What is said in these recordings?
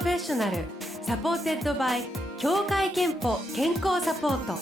Professional supported by 協会けんぽ健康サポート。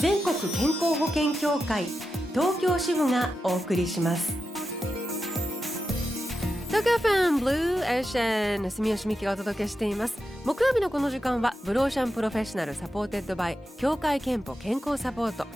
全国健康保険協会東京支部がお送りします。東京 FM Blue Ocean 住吉美希がお届けしています。木曜日のこの時間は Blue Ocean Professional supported by 協会けんぽ健康サポート。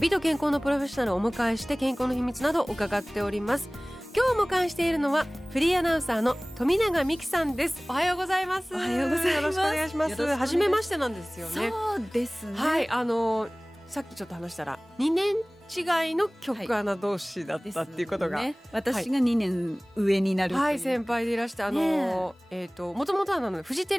美と健康のプロフェッショナルをお迎えして健康の秘密など伺っております。今日お迎えしているのはフリーアナウンサーの富永美希さんです。おはようございます。おはようございます。よろしくお願いします。初めましてなんですよね。そうですね。はいあのさっきちょっと話したら2年違いの曲穴同士だったっていうことが、ね、私が2年上になるはい、先輩でいらしてあの、え。っ、ともともとはフジテ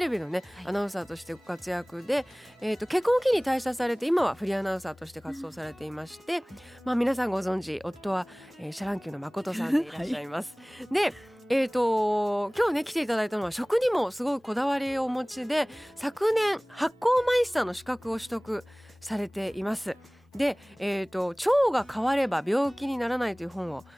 レビのね、はい。アナウンサーとしてご活躍で、えっ、と結婚を機に退社されて今はフリーアナウンサーとして活動されていまして、まあ皆さんご存知夫は、えー、シャ乱Qのまことさんでいらっしゃいます。で。えー、と今日ね来ていただいたのは食にもすごいこだわりをお持ちで昨年発酵マイスターの資格を取得されています。で、えー、と腸が変われば病気にならないという本を、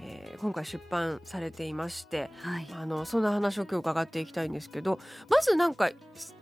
えー今回出版されていましてはい。あのそんな話を今日伺っていきたいんですけどまずなんか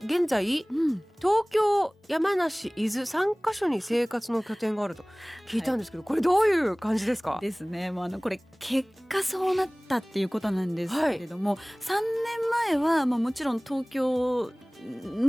現在うん、東京山梨伊豆3カ所に生活の拠点があると聞いたんですけど、これどういう感じですか？ですね。もうあのこれ結果そうなったっていうことなんですけれども、三年前はまあもちろん東京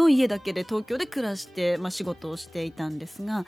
の家だけで東京で暮らしてまあ仕事をしていたんですが。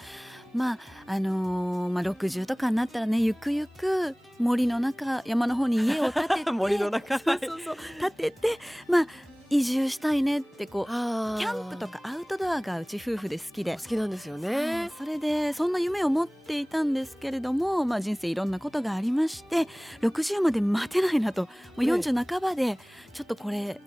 まああのーまあ、60とかになったらねゆくゆく森の中山の方に家を建てて 森の中そうそうそう建てて、まあ、移住したいねってこうキャンプとかアウトドアがうち夫婦で好きで好きなんですよね。それでそんな夢を持っていたんですけれども、まあ、人生いろんなことがありまして60まで待てないなともう40半ばでちょっとこれ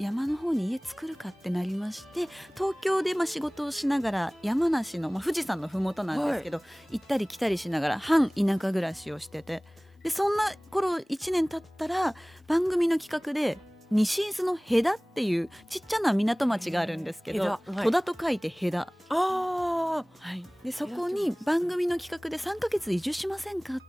山の方に家作るかってなりまして東京でまあ仕事をしながら山梨の、まあ、富士山の麓なんですけど、行ったり来たりしながら半田舎暮らしをしててでそんな頃1年経ったら番組の企画で西伊豆の戸田っていうちっちゃな港町があるんですけど、戸田はい。戸田と書いて戸田あはい、でそこに番組の企画で3ヶ月移住しませんかって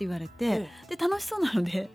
言われて、えで楽しそうなので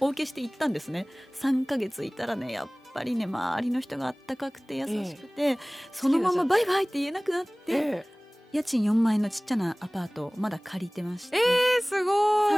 お受けして行ったんですね。3ヶ月いたらねやっぱりね周りの人があったかくて優しくて、そのままバイバイって言えなくなって、ええ。家賃4万円のちっちゃなアパートをまだ借りてまして、えー、すご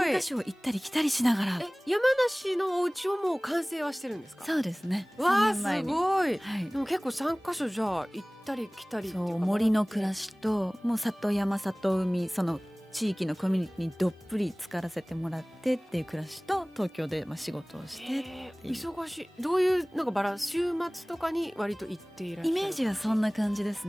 い。3カ所行ったり来たりしながら。え山梨のお家をもう完成はしてるんですか？そうですね。わあ3すに。ごい。はい。でも結構三箇所じゃあ行ったり来たりそう森の暮らしともう里山里海その地域のコミュニティにどっぷり浸からせてもらってっていう暮らしと東京でまあ仕事をして忙しい。どういうなんかバランス週末とかに割と行っていらっしゃる？イメージはそんな感じです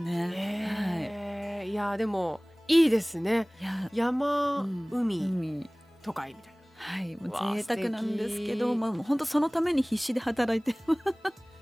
ね。えー。い。やでもいいですね。山、うん海、海。都会みたいはい、もう贅沢なんですけど、まあ本当そのために必死で働いて。な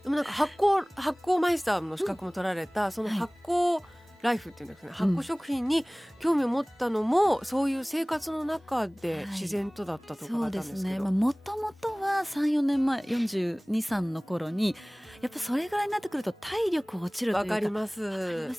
でもなんか発酵発酵マイスターの資格も取られた、そのはい発酵ライフっていうんですかね、発酵食品に興味を持ったのもそういう生活の中ではい。自然とだったと伺そうったんですけど、ですね。まあもともとは三四年前、四十二三の頃に、やっぱそれぐらいになってくると体力落ちるというか。わかります。ね。はい。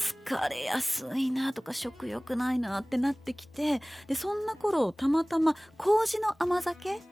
疲れやすいなとか食欲ないなってなってきてでそんな頃たまたま麹の甘酒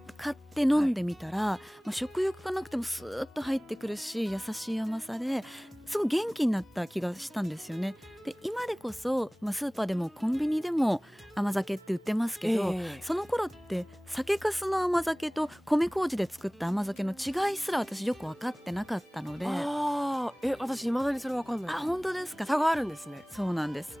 買って飲んでみたら、まあ、食欲がなくてもスーッと入ってくるし優しい甘さですごい元気になった気がしたんですよね。で今でこそ、まあ、スーパーでもコンビニでも甘酒って売ってますけど、ええ。その頃って酒粕の甘酒と米麹で作った甘酒の違いすら私よく分かってなかったので。あー。え私いまだにそれわかんない。あ本当ですか？差があるんですね。そうなんです。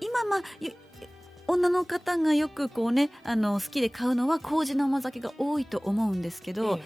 今まあゆ女の方がよくこうねあの好きで買うのは麹の甘酒が多いと思うんですけど、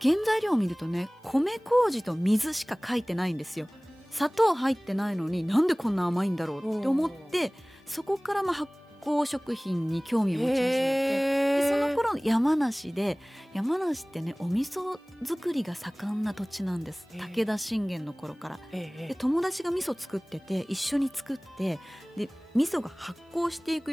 原材料を見るとね米麹と水しか書いてないんですよ。砂糖入ってないのになんでこんな甘いんだろうって思ってそこからまあ発酵食品に興味を持ち始めてその頃山梨で山梨ってねお味噌作りが盛んな土地なんです。武田信玄の頃から。ええで友達が味噌作ってて一緒に作ってで味噌が発酵していく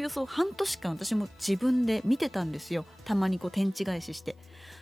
様子を半年間私も自分で見てたんですよ。たまにこう天地返しして。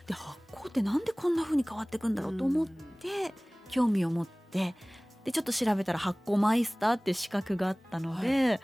で発酵ってなんでこんな風に変わっていくんだろうと思って興味を持って。でちょっと調べたら発酵マイスターって資格があったので、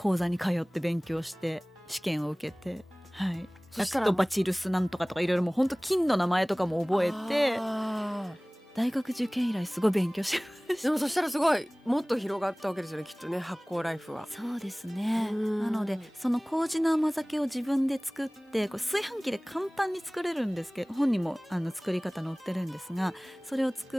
講座に通って勉強して試験を受けて。はい。ラクトバチルスなんとかとかいろいろもう本当菌の名前とかも覚えてあ大学受験以来すごい勉強しました。でもそしたらすごいもっと広がったわけですよねきっとね発酵ライフは。そうですね。うん。なのでその麹の甘酒を自分で作ってこれ炊飯器で簡単に作れるんですけど本にもあの作り方載ってるんですがそれを作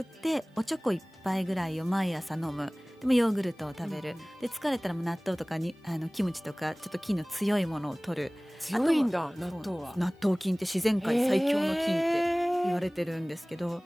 っておちょこ1杯ぐらいを毎朝飲むでもヨーグルトを食べる、で疲れたらもう納豆とかにあのキムチとかちょっと菌の強いものを取る。強いんだ納豆は。納豆菌って自然界最強の菌ってて言われてるんですけど、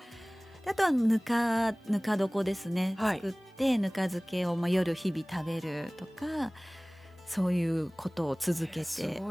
であとはぬかぬか床ですね、はい。作ってぬか漬けをまあ夜日々食べるとかそういうことを続けすて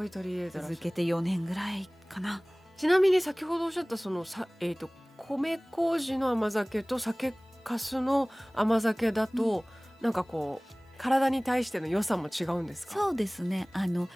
続けて4年ぐらいかな。ちなみに先ほどおっしゃったそのさえっ、と米麹の甘酒と酒粕の甘酒だと、なんかこう体に対しての良さも違うんですか？そうですね。あの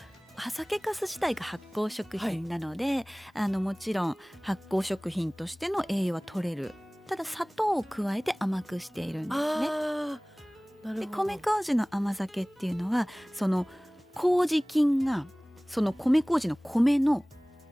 酒粕自体が発酵食品なので、あのもちろん発酵食品としての栄養は取れる。ただ砂糖を加えて甘くしているんですね。でほど。米麹の甘酒っていうのはその麹菌がその米麹の米の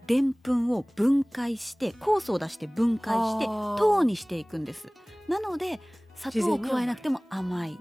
でんぷんを分解して酵素を出して分解して糖にしていくんです。なので砂糖を加えなくても甘い。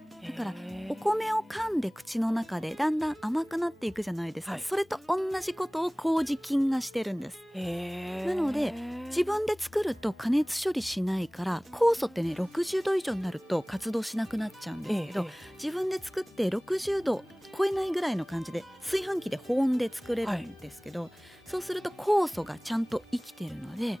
だからお米を噛んで口の中でだんだん甘くなっていくじゃないですか、はい。それと同じことを麹菌がしてるんです。なので自分で作ると加熱処理しないから酵素ってね60度以上になると活動しなくなっちゃうんですけど、ええ自分で作って60度超えないぐらいの感じで炊飯器で保温で作れるんですけど、そうすると酵素がちゃんと生きてるので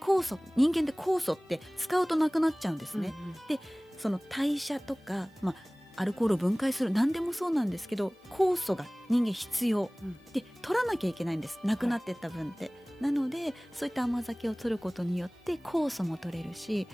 酵素人間って酵素って使うとなくなっちゃうんですね、うんうんその代謝とか、まあ、アルコールを分解する何でもそうなんですけど酵素が人間必要。うん。で取らなきゃいけないんです。なくなってった分って、なのでそういった甘酒を取ることによって酵素も取れるし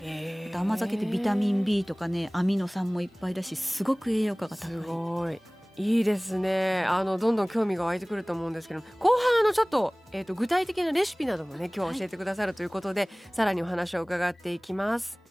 あと甘酒ってビタミン B とかねアミノ酸もいっぱいだしすごく栄養価が高い。すごい。いいですね。あのどんどん興味が湧いてくると思うんですけど後半あのちょっと,、えー、と具体的なレシピなどもね今日は教えてくださるということで、さらにお話を伺っていきます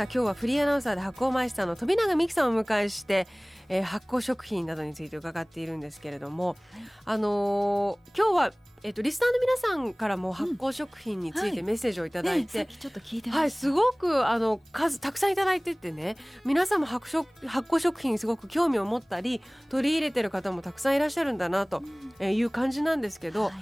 さあ今日はフリーアナウンサーで発酵マイスターの富永美樹さんをお迎えして、えー発酵食品などについて伺っているんですけれども、あのー今日は、えっとリスナーの皆さんからも発酵食品についてはい。メッセージをいただいて、っきちょっと聞いてました、はい、すごくあの数たくさんいただいててね皆さんも発食発酵食品にすごく興味を持ったり取り入れてる方もたくさんいらっしゃるんだなとえーいう感じなんですけど、はい。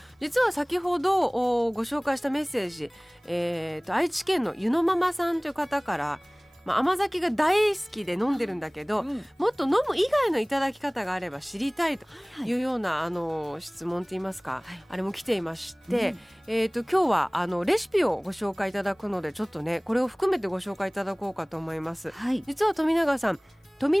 実は先ほどおご紹介したメッセージ、えー、と愛知県の湯のママさんという方から、まあ、甘酒が大好きで飲んでるんだけど、うんもっと飲む以外のいただき方があれば知りたいとはいい。うような、あの質問といいますか、はい。あれも来ていまして、うん。えー、と今日はあのレシピをご紹介いただくのでちょっとねこれを含めてご紹介いただこうかと思います。はい。実は富永さん富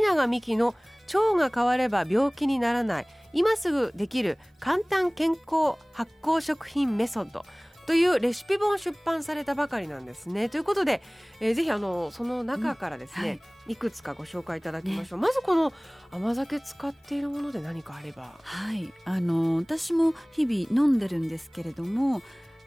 永美樹の腸が変われば病気にならない今すぐできる簡単健康発酵食品メソッドというレシピ本を出版されたばかりなんですね。ということで、えーぜひあのその中からですね、うんはいい、くつかご紹介いただきましょう。まずこの甘酒使っているもので何かあれば。はい、あの私も日々飲んでるんですけれども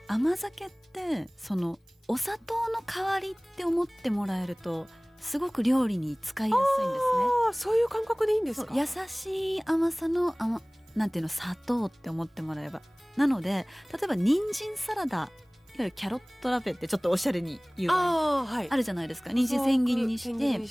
甘酒ってそのお砂糖の代わりって思ってもらえるとすごく料理に使いやすいんですね。ああそういう感覚でいいんですか？優しい甘さの甘なんていうの砂糖って思ってもらえばなので例えば人参サラダいわゆるキャロットラペってちょっとおしゃれに言うああはい。あるじゃないですか。人参千切りにしてでる。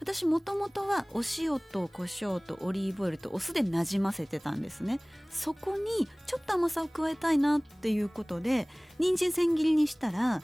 私もともとはお塩と胡椒とオリーブオイルとお酢でなじませてたんですね。そこにちょっと甘さを加えたいなっていうことで人参千切りにしたら、まあ、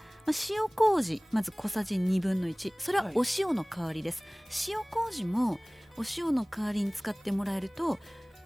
塩麹まず小さじ1分の1それはお塩の代わりです、塩麹もお塩の代わりに使ってもらえると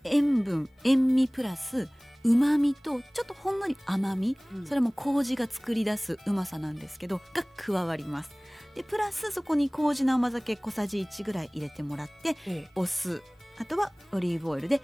塩分塩味プラスうまみとちょっとほんのり甘みうん。それも麹が作り出すうまさなんですけどが加わります。でプラスそこに麹の甘酒小さじ1ぐらい入れてもらってえお酢あとはオリーブオイルで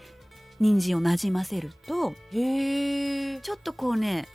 人参をなじませると。ちょっとこうね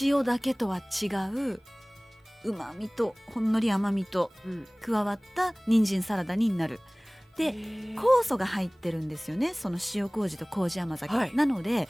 塩だけとは違ううまみとほんのり甘みとうん。加わった人参サラダになる。で酵素が入ってるんですよねその塩麹と麹甘酒、はい。なので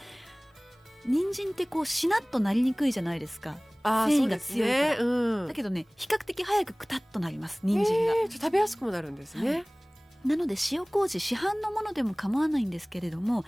人参ってこうしなっとなりにくいじゃないですか。あー繊維が強いかね。うん、だけどね比較的早くくたっとなります人参が、えー食べやすくもなるんですね、はい。なので塩麹市販のものでも構わないんですけれども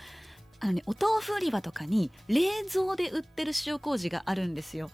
あの、ね、お豆腐売り場とかに冷蔵で売ってる塩麹があるんですよ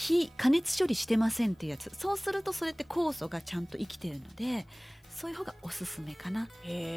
非加熱処理してませんっていうやつ。そうするとそれって酵素がちゃんと生きてるのでそういう方がおすすめかな。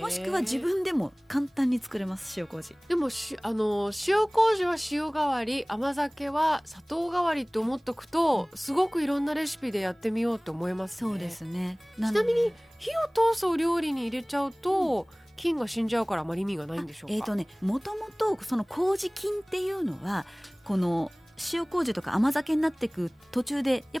もしくは自分でも簡単に作れます塩麹。でもしあの塩麹は塩代わり甘酒は砂糖代わりって思っとくとすごくいろんなレシピでやってみようって思いますね。そうですね。ちなみに火を通すお料理に入れちゃうと、菌が死んじゃうからあまり意味がないんでしょうか？えーとねもともとその麹菌っていうのはこの塩麹とか甘酒になっていく途中でや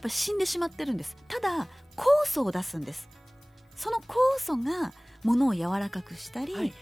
っぱ死んでしまってるんです。ただ酵素を出すんです。その酵素がものを柔らかくしたり、はい。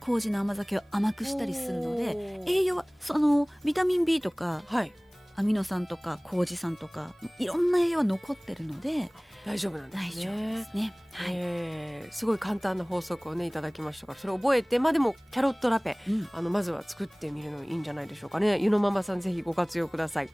麹の甘酒を甘くしたりするので栄養はそのビタミン B とかはい。アミノ酸とか麹酸とかいろんな栄養は残ってるので大丈夫なんですね。すね。はい。えーすごい簡単な法則をねいただきましたからそれを覚えてまあでもキャロットラペうん。あのまずは作ってみるのいいんじゃないでしょうかね。ゆのママさんぜひご活用ください、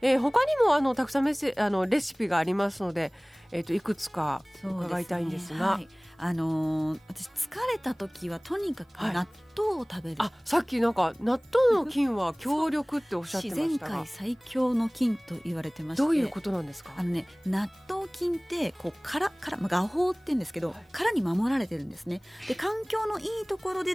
えー他にもあのたくさんメッセあのレシピがありますので、えー、といくつか伺いたいんですが。はい。あのー私疲れた時はとにかくはい納豆を食べる、あさっきなんか納豆の菌は強力っておっしゃって自然ましたが。界最強の菌と言われてまして。どういうことなんですか？あのね納豆菌ってこう殻殻、まあ、画法って言うんですけど、はい。殻に守られてるんですね。で環境のいいところで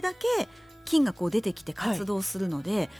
だけ菌がこう出てきて活動するので、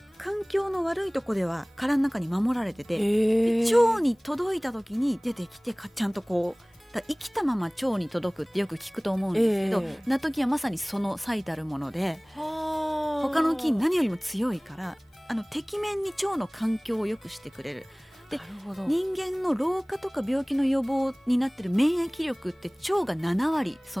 環境の悪いところでは殻の中に守られてて、腸に届いた時に出てきてかちゃんとこうだ生きたまま腸に届くってよく聞くと思うんですけど、ええ。納豆菌はまさにその最たるものではー他の菌何よりも強いからあのてきめんに腸の環境を良くしてくれるで人間の老化とか病気の予防になってる免疫力って腸が7割そ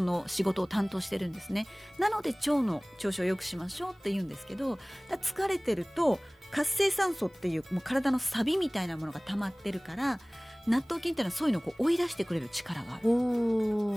の仕事を担当してるんですね。なので腸の調子を良くしましょうって言うんですけどだ疲れてると活性酸素っていうもう体のサビみたいなものが溜まってるから納豆菌っていうのはそういうのをこう追い出してくれる力がある。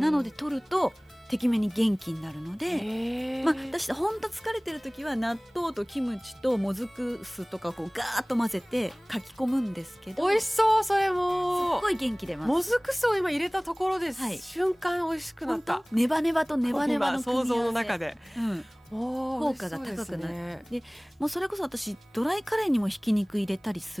なので取るとてきめんに元気になるので、まあ、私本当疲れてる時は納豆とキムチともずく酢とかをこうガーッと混ぜてかき込むんですけど美味しそうそれすっもごい元気出ます。もずく酢を今入れたところです、はい瞬間美味しくな本った。当ネバネバとネバネバの今想像の中で、でうん、効効果が高くなる。ね、もうそれこそ私ドライカレーにもひき肉入れたりす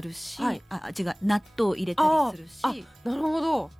るし、はい。あ違う納豆入れたりするし。あああなるほど。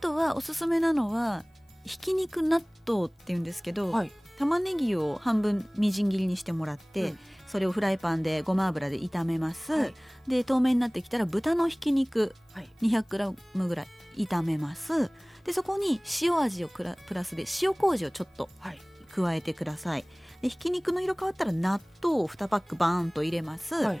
とはおすすめなのはひき肉納豆って言うんですけど、はい。玉ねぎを半分みじん切りにしてもらって、うん。それをフライパンでごま油で炒めます、はい。で透明になってきたら豚のひき肉はい。200g ぐらい炒めます。でそこに塩味をプラスで塩麹をちょっとはい。加えてください。でひき肉の色変わったら納豆を2パックバーンと入れます、はい。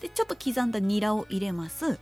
でちょっと刻んだニラを入れます。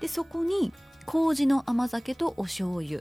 でそこに麹の甘酒とお醤油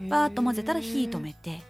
バーッと混ぜたら火止めて。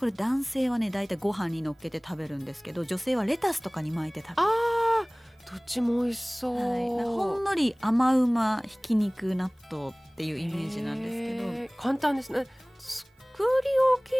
これ男性はね大体ご飯に乗っけて食べるんですけど女性はレタスとかに巻いて食べる。どっちも美味しそう、はい、ほんのり甘うまひき肉納豆っていうイメージなんですけど。簡単ですね。作り置き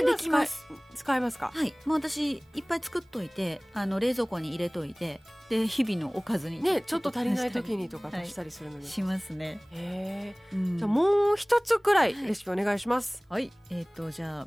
これできます。使えますか？はい。もう私いっぱい作っといてあの冷蔵庫に入れといてで日々のおかずに。ねちょっと足りない時にとかはい足したりするのに、しますね、へうん。ーじゃあもう一つくらいはい。レシピお願いします、はい。えっ、とじゃあ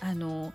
あの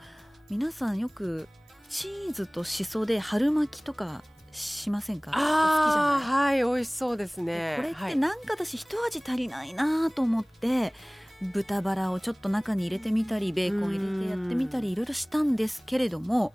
皆さんよくチーズとしそで春巻きとかしませんか？あ好きじゃない？はい美味しそうですね。これっはい。てなんか私一味足りないなと思って豚バラをちょっと中に入れてみたりベーコン入れてやってみたりいろいろしたんですけれども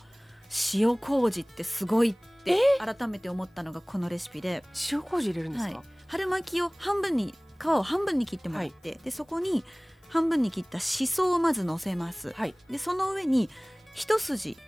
塩麹ってすごいって改めて思ったのがこのレシピで、塩麹入れるんですか、はい、春巻きを半分に皮を半分に切ってもらって、でそこに半分に切ったしそをまず乗せます、はい。でその上に一筋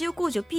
塩麹をピ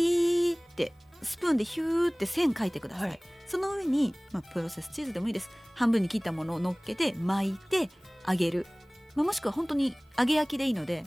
ーってスプーンでヒューって線書いてください、はい。その上に、まあ、プロセスチーズでもいいです。半分に切ったものを乗っけて巻いて揚げる、まあ、もしくは本当に揚げ焼きでいいので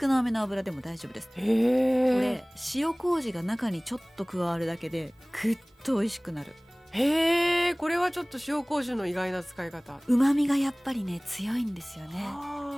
少なめの油でも大丈夫です。これ塩麹が中にちょっと加わるだけでぐっと美味しくなる。へえ。これはちょっと塩麹の意外な使い方。うまみがやっぱりね強いんですよね。あ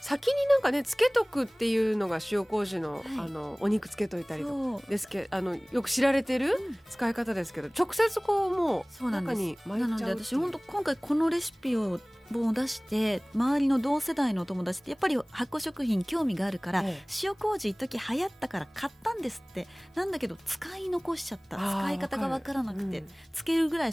先になんかねつけとくっていうのが塩麹の,、はい。あのお肉つけといたりとですけあのよく知られてる使い方ですけど直接こうもう中に巻いちゃうなので私本当今回このレシピを本を出して周りの同世代のお友達ってやっぱり発酵食品興味があるから、ええ。塩麹一時流行ったから買ったんですって。なんだけど使い残しちゃった。使い方がわからなくて、うん。つけるぐらい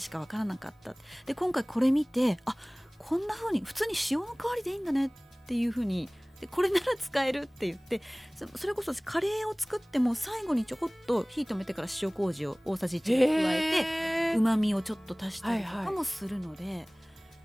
しかわからなかった。で今回これ見てあこんな風に普通に塩の代わりでいいんだねっていう風にでこれなら使えるって言ってそそれこそ私カレーを作っても最後にちょこっと火止めてから塩麹を大さじ1加えてうまみをちょっと足したりとはいはいかもするので、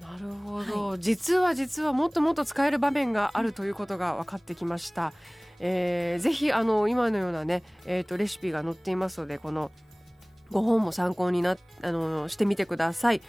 なるほど、実は実はもっともっと使える場面があるということが分かってきました、えーぜひあの今のようなね、えー、とレシピが載っていますのでこのご本も参考になあのしてみてください。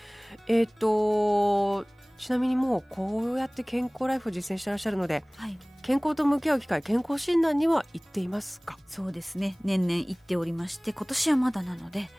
えっ、とちなみにもうこうやって健康ライフを実践してらっしゃるのではい、健康と向き合う機会健康診断には行っていますか？そうですね。年々行っておりまして今年はまだなので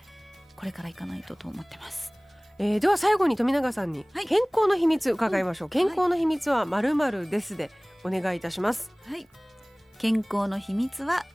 これから行かないとと思ってます。えーでは最後に富永さんにはい。健康の秘密伺いましょう、ん健康の秘密はまるまるですでお願いいたします。はい。健康の秘密は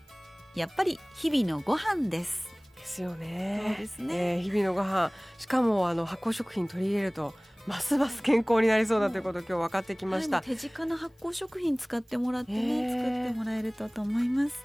やっぱり日々のご飯です。ですよね。そうですね。えー日々のご飯。しかもあの発酵食品取り入れるとますます健康になりそうだということを今日分かってきました、はい手近な発酵食品使ってもらってへねー。作ってもらえるとと思います。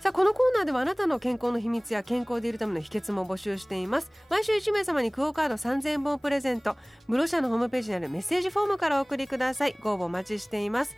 さあこのコーナーではあなたの健康の秘密や健康でいるための秘訣も募集しています。毎週1名様にクオカード3000本をプレゼント。室社のホームページにあるメッセージフォームからお送りください。ご応募お待ちしています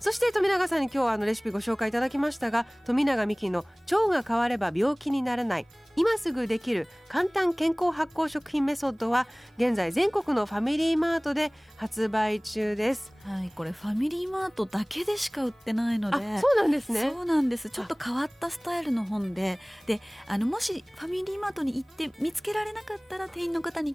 そして富永さんに今日はあのレシピご紹介いただきましたが富永美希の腸が変われば病気にならない今すぐできる簡単健康発酵食品メソッドは現在全国のファミリーマートで発売中です。はいこれファミリーマートだけでしか売ってないのあでそうなんですね。そうなんです。ちょっと変わったスタイルの本で。であのもしファミリーマートに行って見つけられなかったら店員の方に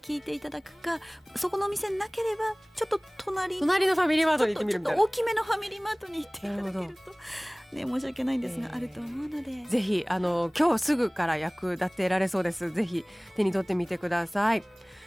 聞いていただくかそこのお店なければちょっと隣隣のファミリーマートに行ってみるみたいな。と大きめのファミリーマートに行っていただけなるるとね申し訳ないんですが、えーあると思うのでぜひあの今日すぐから役立てられそうですぜひ手に取ってみてください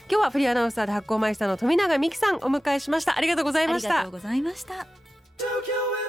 今日はフリーアナウンサーで発行マイスターの富永美希さんお迎えしましたありがとうございあましたりがとうございました。Tokyo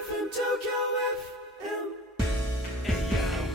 FM, Tokyo FM. Hey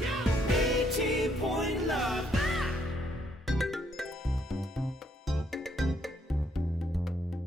yo, 80 point love.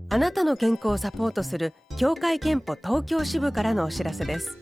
あなたの健康をサポートする協会憲法東京支部からのお知らせです。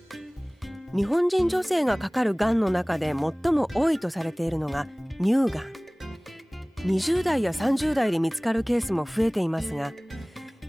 日本人女性がかかるがんの中で最も多いとされているのが乳がん。20代や30代で見つかるケースも増えていますが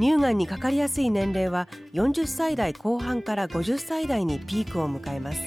乳がんにかかりやすい年齢は40歳代後半から50歳代にピークを迎えます。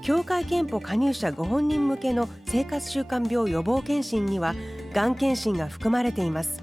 協会憲法加入者ご本人向けの生活習慣病予防検診にはがん検診が含まれています。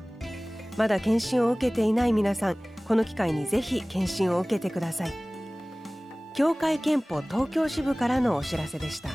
まだ検診を受けていない皆さんこの機会にぜひ検診を受けてください。協会けんぽ東京支部からのお知らせでした。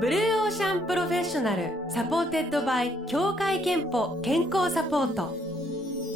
Blue Ocean Professional supported by 協会けんぽ健康サポート。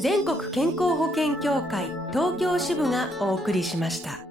全国健康保険協会東京支部がお送りしました。